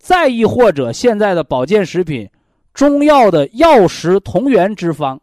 再亦或者现在的保健食品中药的药食同源之方，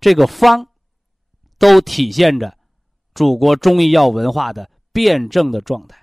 这个方都体现着祖国中医药文化的辩证的状态。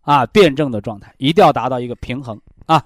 啊，辩证的状态一定要达到一个平衡啊。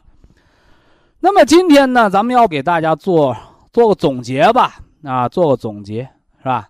那么今天呢，咱们要给大家做做个总结吧，啊，做个总结是吧？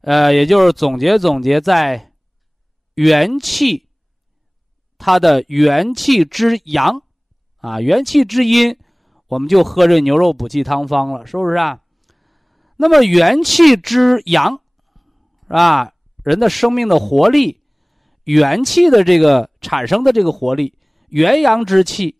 呃，也就是总结总结在元气，它的元气之阳，啊，元气之阴，我们就喝这牛肉补气汤方了，是不是啊？那么元气之阳，是吧？人的生命的活力。元气的这个产生的这个活力，元阳之气，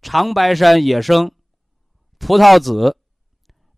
长白山野生葡萄籽、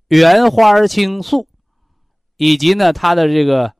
原花青素，以及呢它的这个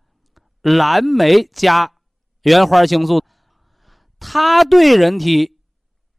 蓝莓加原花青素，它对人体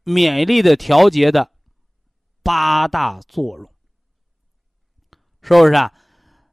免疫力的调节的八大作用，是不是啊？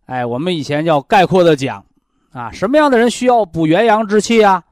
哎，我们以前叫概括的讲啊，什么样的人需要补元阳之气啊？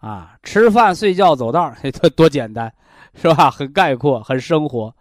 啊，吃饭、睡觉、走道，这 多简单，是吧？很概括，很生活。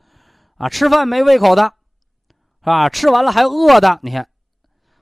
啊，吃饭没胃口的，是吧？吃完了还饿的，你看，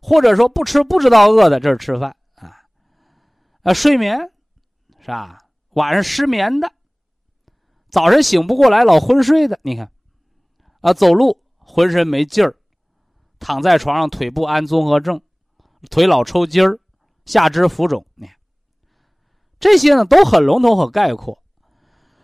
或者说不吃不知道饿的，这是吃饭啊。啊，睡眠，是吧？晚上失眠的，早晨醒不过来，老昏睡的，你看，啊，走路浑身没劲儿，躺在床上腿不安综合症，腿老抽筋儿，下肢浮肿，你看。这些呢都很笼统、很概括，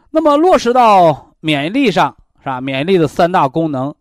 那么落实到免疫力上，是吧？免疫力的三大功能，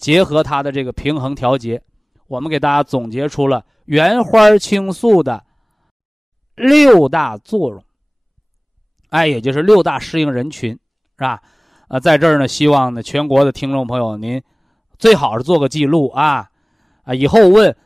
结合它的这个平衡调节，我们给大家总结出了原花青素的六大作用，哎，也就是六大适应人群，是吧？啊，在这儿呢，希望呢全国的听众朋友，您最好是做个记录啊，啊，以后问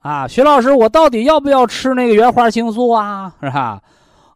啊，徐老师，我到底要不要吃那个原花青素啊？是吧？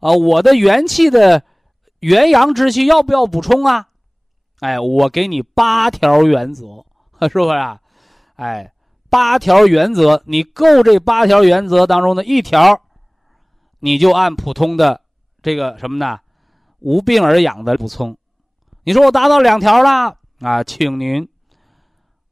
啊，我的元气的元阳之气要不要补充啊？哎，我给你八条原则，是不是啊？哎，八条原则，你够这八条原则当中的一条，你就按普通的这个什么呢？无病而养的补充。你说我达到两条了啊，请您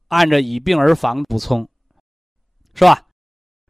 按着以病而防补充，是吧？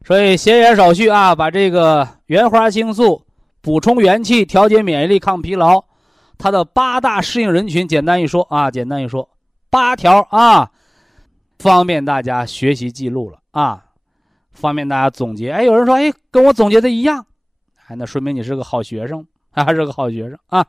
所以闲言少叙啊，把这个原花青素。补充元气，调节免疫力，抗疲劳，它的八大适应人群，简单一说啊，简单一说，八条啊，方便大家学习记录了啊，方便大家总结。哎，有人说，哎，跟我总结的一样，哎，那说明你是个好学生，还是个好学生啊。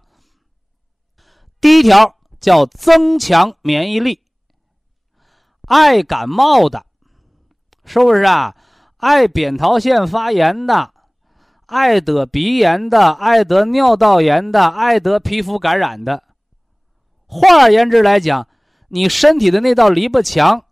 第一条叫增强免疫力，爱感冒的，是不是啊？爱扁桃腺发炎的。爱得鼻炎的，爱得尿道炎的，爱得皮肤感染的。换而言之来讲，你身体的那道篱笆墙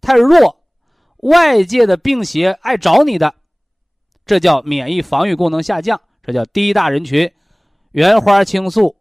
太弱，外界的病邪爱找你的，这叫免疫防御功能下降，这叫第一大人群。原花青素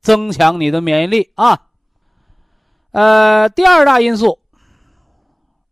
增强你的免疫力啊。呃，第二大因素，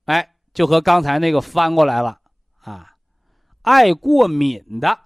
哎，就和刚才那个翻过来了啊。爱过敏的，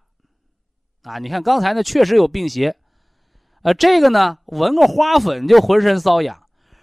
啊，你看刚才呢确实有病邪，呃，这个呢闻个花粉就浑身瘙痒，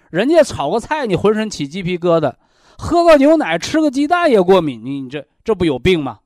人家炒个菜你浑身起鸡皮疙瘩，喝个牛奶吃个鸡蛋也过敏，你你这这不有病吗？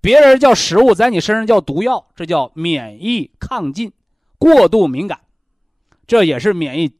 别人叫食物，在你身上叫毒药，这叫免疫抗进，过度敏感，这也是免疫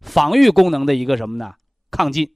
防御功能的一个什么呢？抗进，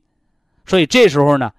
所以这时候呢，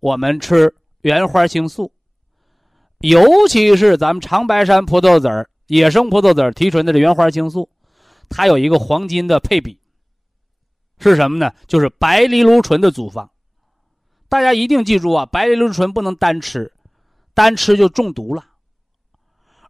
我们吃原花青素。尤其是咱们长白山葡萄籽儿、野生葡萄籽儿提纯的这原花青素，它有一个黄金的配比，是什么呢？就是白藜芦醇的组方。大家一定记住啊，白藜芦醇不能单吃，单吃就中毒了。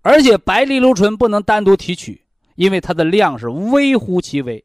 而且白藜芦醇不能单独提取，因为它的量是微乎其微。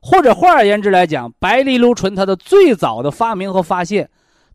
或者换而言之来讲，白藜芦醇它的最早的发明和发现。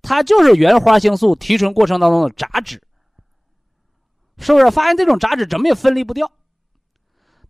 它就是原花青素提纯过程当中的杂质，是不是？发现这种杂质怎么也分离不掉，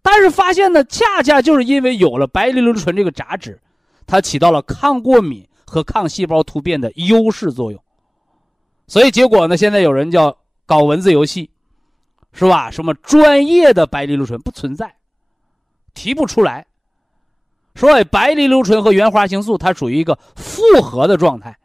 但是发现呢，恰恰就是因为有了白藜芦醇这个杂质，它起到了抗过敏和抗细胞突变的优势作用。所以结果呢，现在有人叫搞文字游戏，是吧？什么专业的白藜芦醇不存在，提不出来。所以白藜芦醇和原花青素它属于一个复合的状态，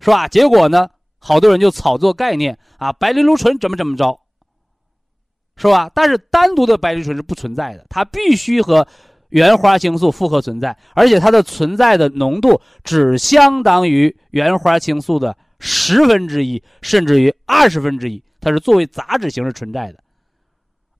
是吧？结果呢，好多人就炒作概念啊，白藜芦醇怎么怎么着，是吧？但是单独的白藜醇是不存在的，它必须和原花青素复合存在，而且它的存在的浓度只相当于原花青素的十分之一，甚至于二十分之一，它是作为杂质形式存在的，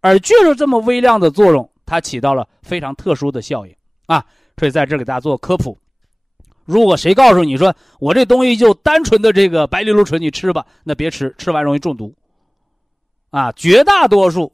而就是这么微量的作用，它起到了非常特殊的效应。啊，所以在这给大家做科普。如果谁告诉你说我这东西就单纯的这个白藜芦醇，你吃吧，那别吃，吃完容易中毒。啊，绝大多数，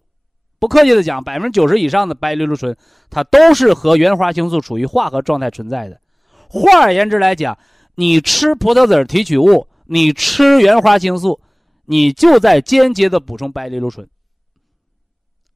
不客气的讲，百分之九十以上的白藜芦醇，它都是和原花青素处于化合状态存在的。换而言之来讲，你吃葡萄籽提取物，你吃原花青素，你就在间接的补充白藜芦醇。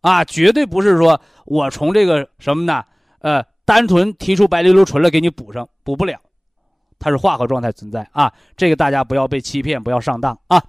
啊，绝对不是说我从这个什么呢？呃。单纯提出白藜芦醇来给你补上，补不了，它是化合状态存在啊，这个大家不要被欺骗，不要上当啊。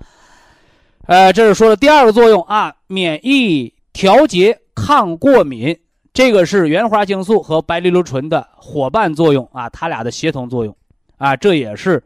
呃，这是说的第二个作用啊，免疫调节、抗过敏，这个是原花青素和白藜芦醇的伙伴作用啊，它俩的协同作用啊，这也是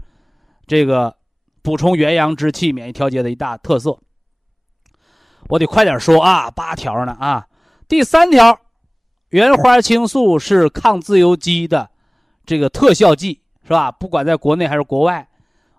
这个补充元阳之气、免疫调节的一大特色。我得快点说啊，八条呢啊，第三条。原花青素是抗自由基的这个特效剂，是吧？不管在国内还是国外，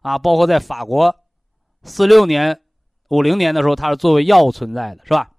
啊，包括在法国，四六年、五零年的时候，它是作为药物存在的，是吧？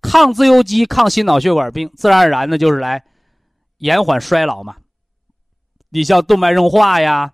抗自由基、抗心脑血管病，自然而然的就是来延缓衰老嘛。你像动脉硬化呀、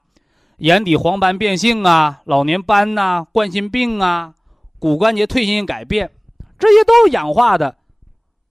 眼底黄斑变性啊、老年斑呐、冠心病啊、骨关节退行性改变，这些都是氧化的。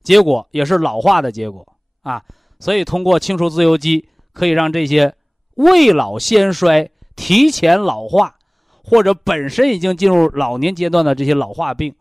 结果也是老化的结果啊，所以通过清除自由基，可以让这些未老先衰、提前老化，或者本身已经进入老年阶段的这些老化病，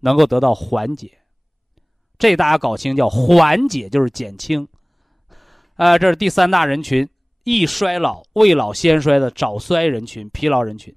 能够得到缓解。这大家搞清，叫缓解就是减轻。呃，这是第三大人群：易衰老、未老先衰的早衰人群、疲劳人群。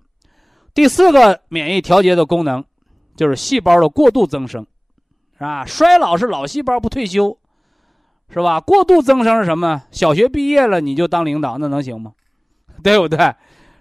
第四个免疫调节的功能，就是细胞的过度增生。是吧？衰老是老细胞不退休，是吧？过度增生是什么？小学毕业了你就当领导，那能行吗？对不对？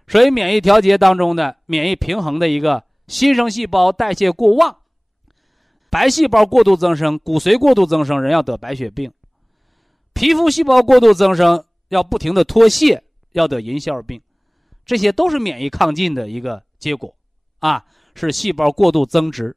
所以免疫调节当中的免疫平衡的一个新生细胞代谢过旺，白细胞过度增生，骨髓过度增生，人要得白血病；皮肤细胞过度增生，要不停的脱屑，要得银屑病。这些都是免疫亢进的一个结果，啊，是细胞过度增殖，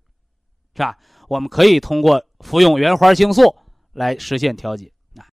是吧？我们可以通过服用原花青素来实现调节啊。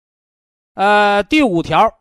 呃，第五条，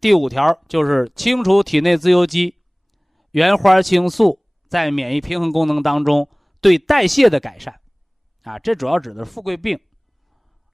第五条就是清除体内自由基，原花青素在免疫平衡功能当中对代谢的改善啊。这主要指的是富贵病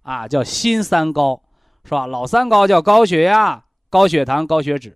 啊，叫新三高是吧？老三高叫高血压、高血糖、高血脂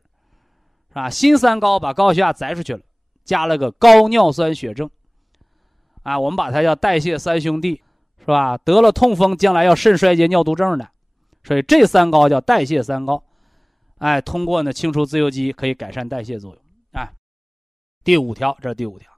是吧？新三高把高血压摘出去了，加了个高尿酸血症。啊，我们把它叫代谢三兄弟，是吧？得了痛风，将来要肾衰竭、尿毒症的，所以这三高叫代谢三高。哎，通过呢清除自由基，可以改善代谢作用。啊，第五条，这是第五条。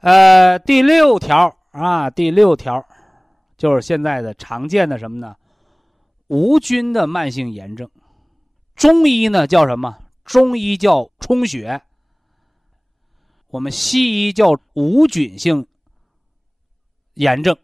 呃，第六条啊，第六条就是现在的常见的什么呢？无菌的慢性炎症，中医呢叫什么？中医叫充血。我们西医叫无菌性。炎症，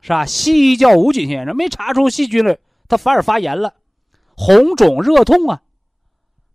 是吧？西医叫无菌性炎症，没查出细菌来，它反而发炎了，红肿热痛啊。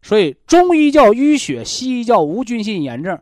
所以中医叫淤血，西医叫无菌性炎症，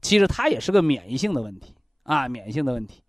其实它也是个免疫性的问题啊，免疫性的问题，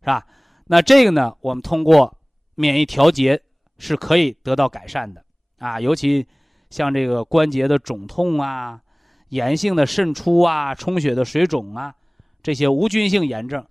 是吧？那这个呢，我们通过免疫调节是可以得到改善的啊，尤其像这个关节的肿痛啊、炎性的渗出啊、充血的水肿啊，这些无菌性炎症。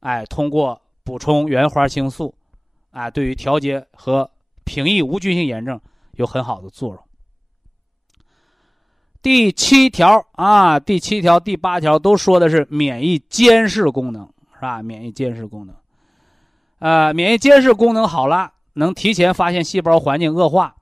哎，通过补充原花青素，啊，对于调节和平抑无菌性炎症有很好的作用。第七条啊，第七条、第八条都说的是免疫监视功能，是吧？免疫监视功能，呃，免疫监视功能好了，能提前发现细胞环境恶化，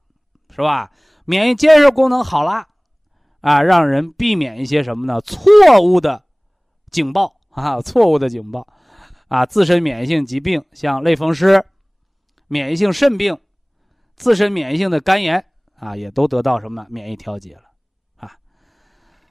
是吧？免疫监视功能好了，啊，让人避免一些什么呢？错误的警报啊，错误的警报，啊，自身免疫性疾病，像类风湿、免疫性肾病、自身免疫性的肝炎啊，也都得到什么免疫调节了。啊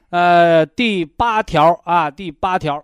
呃，第八条啊，第八条，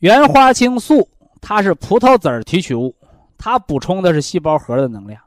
原花青素它是葡萄籽提取物，它补充的是细胞核的能量，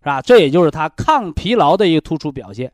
是吧？这也就是它抗疲劳的一个突出表现。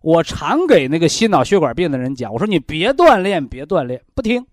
我常给那个心脑血管病的人讲，我说你别锻炼，别锻炼，不听，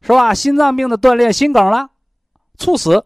是吧？心脏病的锻炼心梗了，猝死；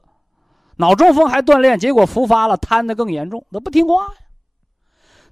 脑中风还锻炼，结果复发了，瘫的更严重，那不听话呀。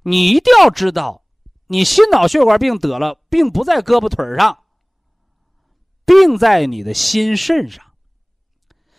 你一定要知道。你心脑血管病得了，并不在胳膊腿上，病在你的心肾上。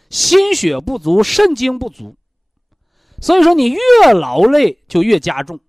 心血不足，肾精不足，所以说你越劳累就越加重，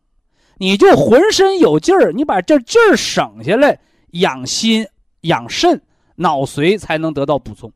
你就浑身有劲儿，你把这劲儿省下来，养心养肾，脑髓才能得到补充。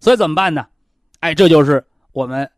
所以怎么办呢？哎，这就是我们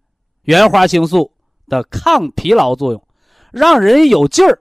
原花青素的抗疲劳作用，让人有劲儿。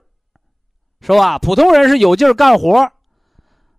是吧？普通人是有劲儿干活，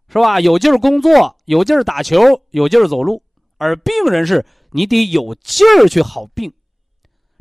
是吧？有劲儿工作，有劲儿打球，有劲儿走路。而病人是你得有劲儿去好病，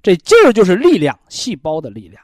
这劲儿就是力量，细胞的力量。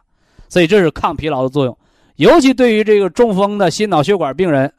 所以这是抗疲劳的作用。尤其对于这个中风的心脑血管病人，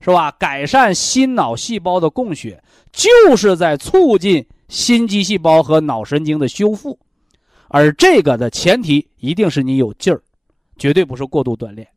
是吧？改善心脑细胞的供血，就是在促进心肌细胞和脑神经的修复。而这个的前提一定是你有劲儿，绝对不是过度锻炼。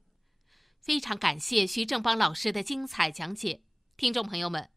非常感谢徐正邦老师的精彩讲解，听众朋友们，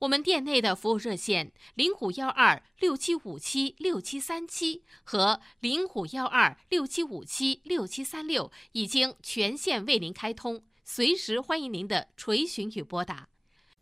我们店内的服务热线零五幺二六七五七六七三七和零五幺二六七五七六七三六已经全线为您开通，随时欢迎您的垂询与拨打。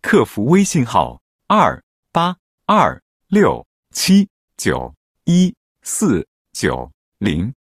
客服微信号二八二六七九一四九零，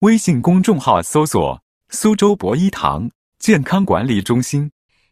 微信公众号搜索苏州博一堂。健康管理中心，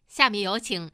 下面有请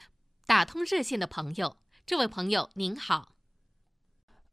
打通热线的朋友。这位朋友您好，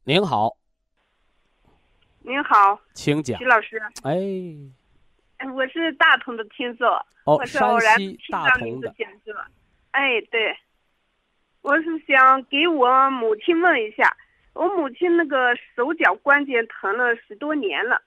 您好，您好，请讲，徐老师。哎，我是大同的听众，哦，山西大同的讲座。哎，对，我是想给我母亲问一下，我母亲那个手脚关节疼了十多年了，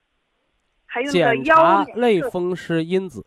还有那个腰类风湿因子。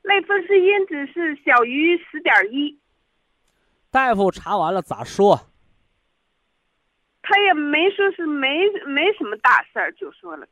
类风湿因子是小于十点一，大夫查完了咋说？他也没说是没没什么大事儿，就说了。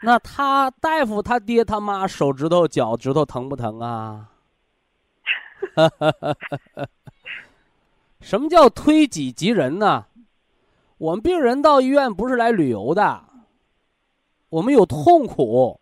那他大夫他爹他妈手指头脚趾头疼不疼啊？什么叫推己及人呢？我们病人到医院不是来旅游的，我们有痛苦，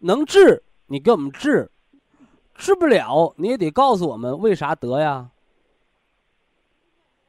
能治你给我们治。治不了，你也得告诉我们为啥得呀？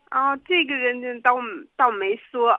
啊，这个人家倒倒没说，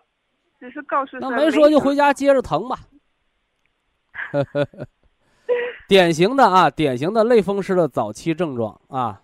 只是告诉那没说就回家接着疼吧。典型的啊，典型的类风湿的早期症状啊，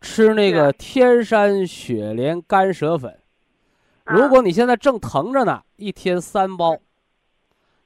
吃那个天山雪莲干舌粉。如果你现在正疼着呢，一天三包。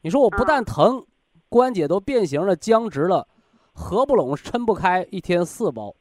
你说我不但疼，关节都变形了，僵直了。合不拢，抻不开，一天四包。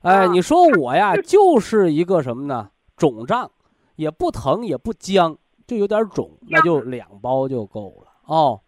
哎，你说我呀，就是一个什么呢？肿胀，也不疼也不僵，就有点肿，那就两包就够了哦。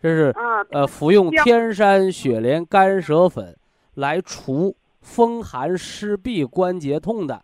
这是呃，服用天山雪莲干舌粉来除风寒湿痹关节痛的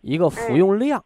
一个服用量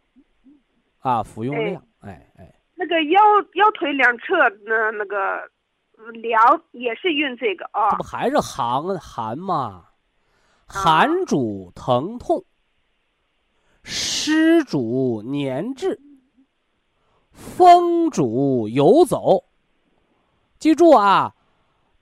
啊，服用量。哎哎，那个腰腰腿两侧那那个。凉也是用这个啊，这不还是寒寒吗？寒主疼痛，湿主粘滞，风主游走。记住啊，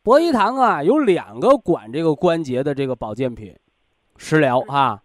博医堂啊有两个管这个关节的这个保健品，食疗啊，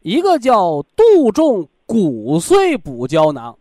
一个叫杜仲骨碎补胶囊。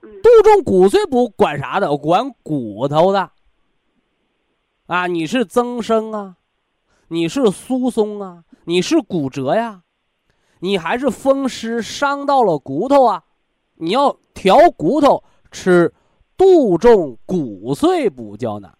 杜仲骨碎补管啥的？管骨头的。啊，你是增生啊，你是疏松啊，你是骨折呀，你还是风湿伤到了骨头啊？你要调骨头，吃杜仲骨碎补胶囊。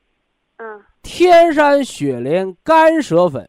嗯天山雪莲干舌粉，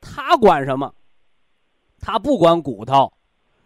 它管什么？它不管骨头，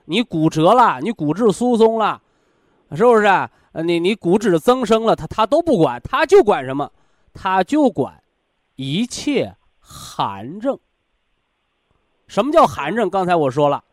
你骨折了，你骨质疏松了，是不是啊？呃你你骨质增生了，他他都不管，他就管什么？他就管一切寒症。什么叫寒症？刚才我说了，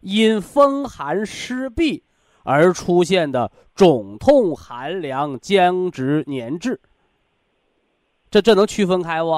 因风寒湿痹而出现的肿痛、寒凉、僵直、粘滞。这这能区分开不？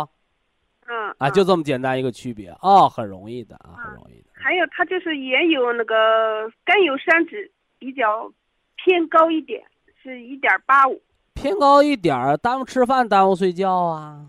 嗯啊，嗯就这么简单一个区别啊，很容易的啊，很容易的。还有他就是也有那个甘油三酯比较偏高一点，是一点八五偏高一点儿，耽误吃饭，耽误睡觉啊。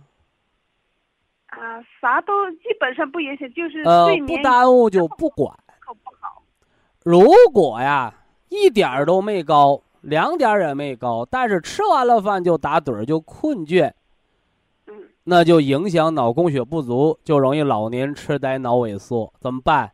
啊，啥都基本上不影响，就是呃睡，眠不耽误就不管。口不好。如果呀，一点儿都没高，两点儿也没高，但是吃完了饭就打盹儿，就困倦，嗯那就影响脑供血不足，就容易老年痴呆、脑萎缩，怎么办？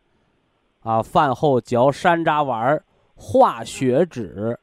啊，饭后嚼山楂丸儿化血脂。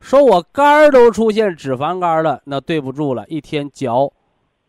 说我肝儿都出现脂肪肝了，那对不住了，一天嚼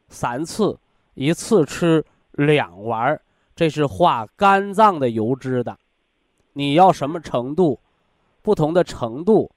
三次，一次吃两丸儿，这是化肝脏的油脂的。你要什么程度？不同的程度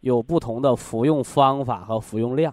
有不同的服用方法和服用量，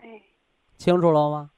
哎清楚了吗？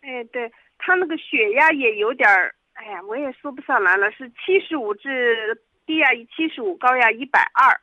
哎，对他那个血压也有点儿，哎呀，我也说不上来了，是七十五至低压七十五，高压一百二，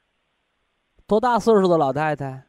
多大岁数的老太太？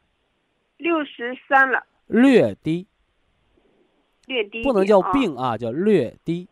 六十三了，略低，略低。不能叫啊。病啊，叫略低。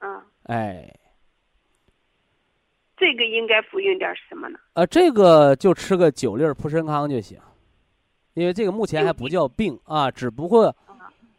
嗯，哎，这个应该服用点什么呢？呃，这个就吃个九粒儿普参康就行，因为这个目前还不叫病啊，只不过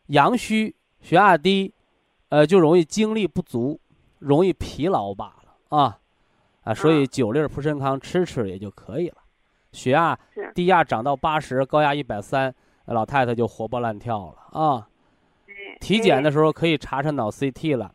阳虚、血压低，呃，就容易精力不足，容易疲劳罢了啊啊，所以嗯九粒儿普参康吃吃也就可以了。血压低压涨到八十，高压一百三，老太太就活蹦乱跳了啊。哎体检的哎时候可以查查脑 CT 了，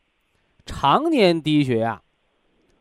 常年低血压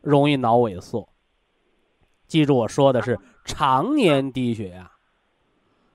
容易脑萎缩。记住我说的是常年低血压，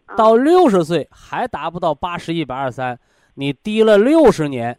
啊到六十岁还达不到八十一百二三，你低了六十年，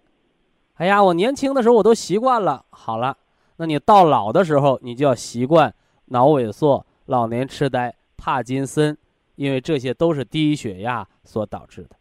哎呀，我年轻的时候我都习惯了，好了，那你到老的时候你就要习惯脑萎缩、老年痴呆、帕金森，因为这些都是低血压所导致的。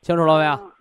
清楚了没有？哦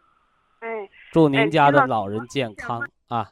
哎，祝您家的老人健康啊！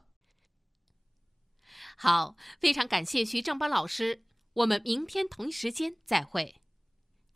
好，非常感谢徐正邦老师，我们明天同一时间再会。